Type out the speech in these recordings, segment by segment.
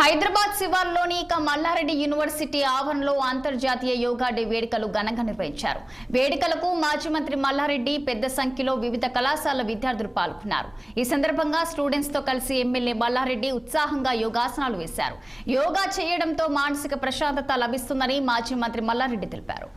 హైదరాబాద్ శివార్లోని ఇక మల్లారెడ్డి యూనివర్సిటీ ఆవరణలో అంతర్జాతీయ యోగా డే వేడుకలు ఘనంగా నిర్వహించారు. వేడుకలకు మాజీ మంత్రి మల్లారెడ్డి పెద్ద సంఖ్యలో వివిధ కళాశాల విద్యార్థులు పాల్గొన్నారు. ఈ సందర్భంగా స్టూడెంట్స్తో కలిసి ఎమ్మెల్యే మల్లారెడ్డి ఉత్సాహంగా యోగాసనాలు వేశారు. యోగా చేయడంతో మానసిక ప్రశాంతత లభిస్తుందని మాజీ మంత్రి మల్లారెడ్డి తెలిపారు.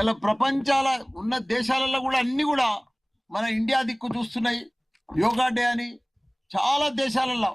ఇలా ప్రపంచాల ఉన్న దేశాలలో కూడా అన్ని కూడా మన ఇండియా దిక్కు చూస్తున్నాయి. యోగా డే అని చాలా దేశాలలో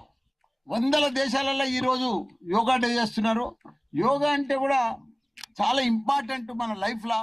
వందల దేశాలలో ఈరోజు యోగా డే చేస్తున్నారు. యోగా అంటే కూడా చాలా ఇంపార్టెంట్ మన లైఫ్లో.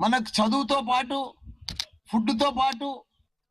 మనకు చదువుతో పాటు ఫుడ్తో పాటు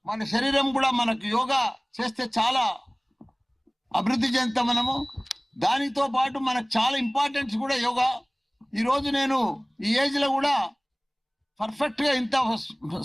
మన శరీరం కూడా మనకు యోగా చేస్తే చాలా అభివృద్ధి చెందుతాం మనము. దానితో పాటు మనకు చాలా ఇంపార్టెన్స్ కూడా యోగా. ఈరోజు నేను ఈ ఏజ్లో కూడా పర్ఫెక్ట్గా ఇంత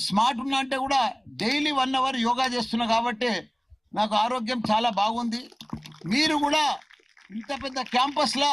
స్మార్ట్ ఉన్నా అంటే కూడా డైలీ వన్ అవర్ యోగా చేస్తున్నా కాబట్టి నాకు ఆరోగ్యం చాలా బాగుంది. మీరు కూడా ఇంత పెద్ద క్యాంపస్లా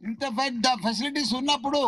ఇంత పెద్ద ఫెసిలిటీస్ ఉన్నప్పుడు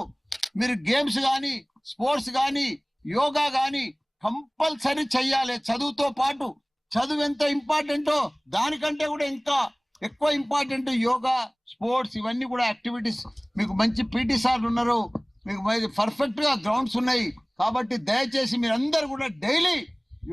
మీరు గేమ్స్ కానీ స్పోర్ట్స్ కానీ యోగా కానీ కంపల్సరీ చెయ్యాలి. చదువుతో పాటు చదువు ఎంత ఇంపార్టెంటో దానికంటే కూడా ఇంకా ఎక్కువ ఇంపార్టెంట్ యోగా స్పోర్ట్స్ ఇవన్నీ కూడా యాక్టివిటీస్ మీకు మంచి పీటీ సార్లు ఉన్నారు. మీకు పర్ఫెక్ట్గా గ్రౌండ్స్ ఉన్నాయి. కాబట్టి దయచేసి మీరందరూ కూడా డైలీ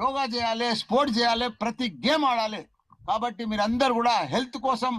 యోగా చేయాలి స్పోర్ట్స్ చేయాలి ప్రతి గేమ్ ఆడాలి. కాబట్టి మీరందరూ కూడా హెల్త్ కోసం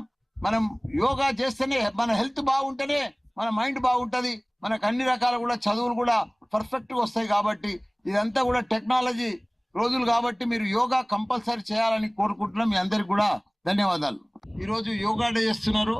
మనం యోగా చేస్తేనే మన హెల్త్ బాగుంటేనే మన మైండ్ బాగుంటది. మనకు అన్ని రకాల కూడా చదువులు కూడా పర్ఫెక్ట్గా వస్తాయి కాబట్టి ఇదంతా కూడా టెక్నాలజీ రోజులు కాబట్టి మీరు యోగా కంపల్సరీ చేయాలని కోరుకుంటున్నాం. మీ అందరికి కూడా ధన్యవాదాలు. ఈరోజు యోగా డే చేస్తున్నారు.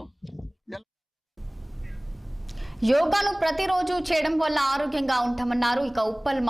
యోగాను ప్రతిరోజు చేయడం వల్ల ఆరోగ్యంగా ఉంటామన్నారు. ఇక ఉప్పల్